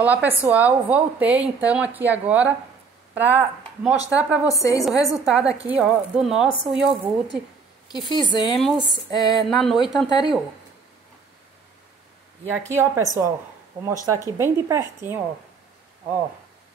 Olá pessoal, voltei então aqui agora para mostrar para vocês o resultado aqui ó, do nosso iogurte que fizemos é, na noite anterior. E aqui ó pessoal, vou mostrar aqui bem de pertinho ó, ó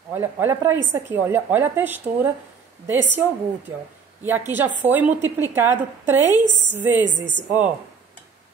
olha, olha para isso aqui, olha, olha a textura desse iogurte ó. E aqui já foi multiplicado três vezes, ó,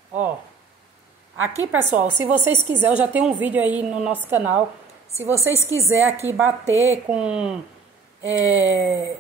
ó. Aqui, pessoal, se vocês quiserem, eu já tenho um vídeo aí no nosso canal. Se vocês quiserem aqui bater com é,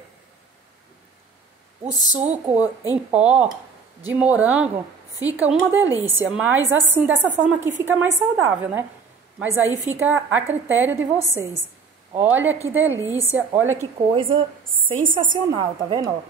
o suco em pó de morango, fica uma delícia. Mas assim, dessa forma aqui fica mais saudável, né? Mas aí fica a critério de vocês. Olha que delícia, olha que coisa sensacional, tá vendo? Ó?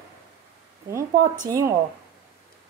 Um potinho, ó,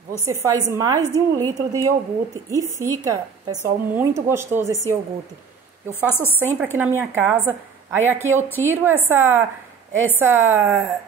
você faz mais de um litro de iogurte e fica, pessoal, muito gostoso esse iogurte. Eu faço sempre aqui na minha casa. Aí aqui eu tiro essa, essa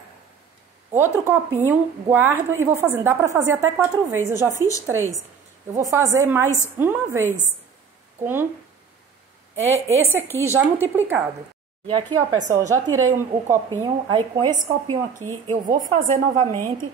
outro copinho, guardo e vou fazendo. Dá para fazer até quatro vezes. Eu já fiz três. Eu vou fazer mais uma vez com é, esse aqui já multiplicado. E aqui, ó, pessoal, já tirei o, o copinho. Aí com esse copinho aqui eu vou fazer novamente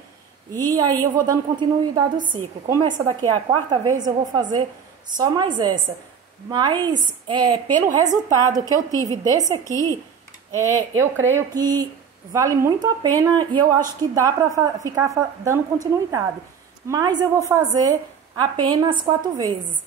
e aí eu vou dando continuidade ao ciclo. Como essa daqui é a quarta vez, eu vou fazer só mais essa. Mas é, pelo resultado que eu tive desse aqui, é, eu creio que vale muito a pena e eu acho que dá para ficar dando continuidade. Mas eu vou fazer apenas quatro vezes.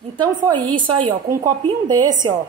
Então foi isso aí, ó. Com um copinho desse, ó,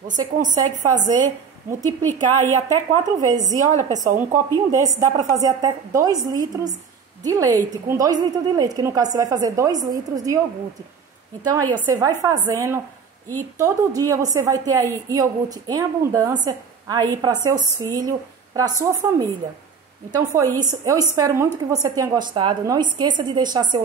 você consegue fazer multiplicar aí até quatro vezes. E olha, pessoal, um copinho desse dá para fazer até 2 litros de leite. Com 2 litros de leite, que no caso você vai fazer 2 litros de iogurte. Então aí você vai fazendo e todo dia você vai ter aí iogurte em abundância aí para seus filhos, para sua família. Então foi isso. Eu espero muito que você tenha gostado. Não esqueça de deixar seu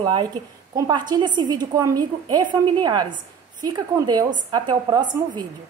like. Compartilhe esse vídeo com amigos e familiares. Fica com Deus. Até o próximo vídeo.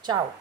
Tchau.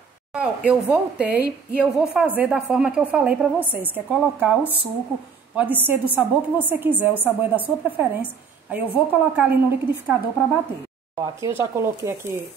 Eu voltei e eu vou fazer da forma que eu falei para vocês, que é colocar o suco, pode ser do sabor que você quiser, o sabor é da sua preferência. Aí eu vou colocar ali no liquidificador para bater. Ó, aqui eu já coloquei aqui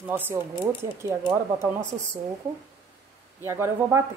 o nosso iogurte, aqui agora botar o nosso suco. E agora eu vou bater.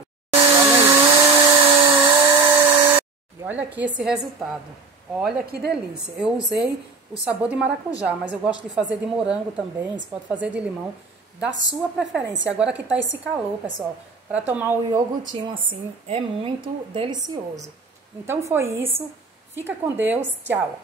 E olha aqui esse resultado. Olha que delícia. Eu usei o sabor de maracujá, mas eu gosto de fazer de morango também, você pode fazer de limão da sua preferência. Agora que tá esse calor, pessoal, para tomar o iogurtinho assim é muito delicioso. Então foi isso. Fica com Deus. Tchau.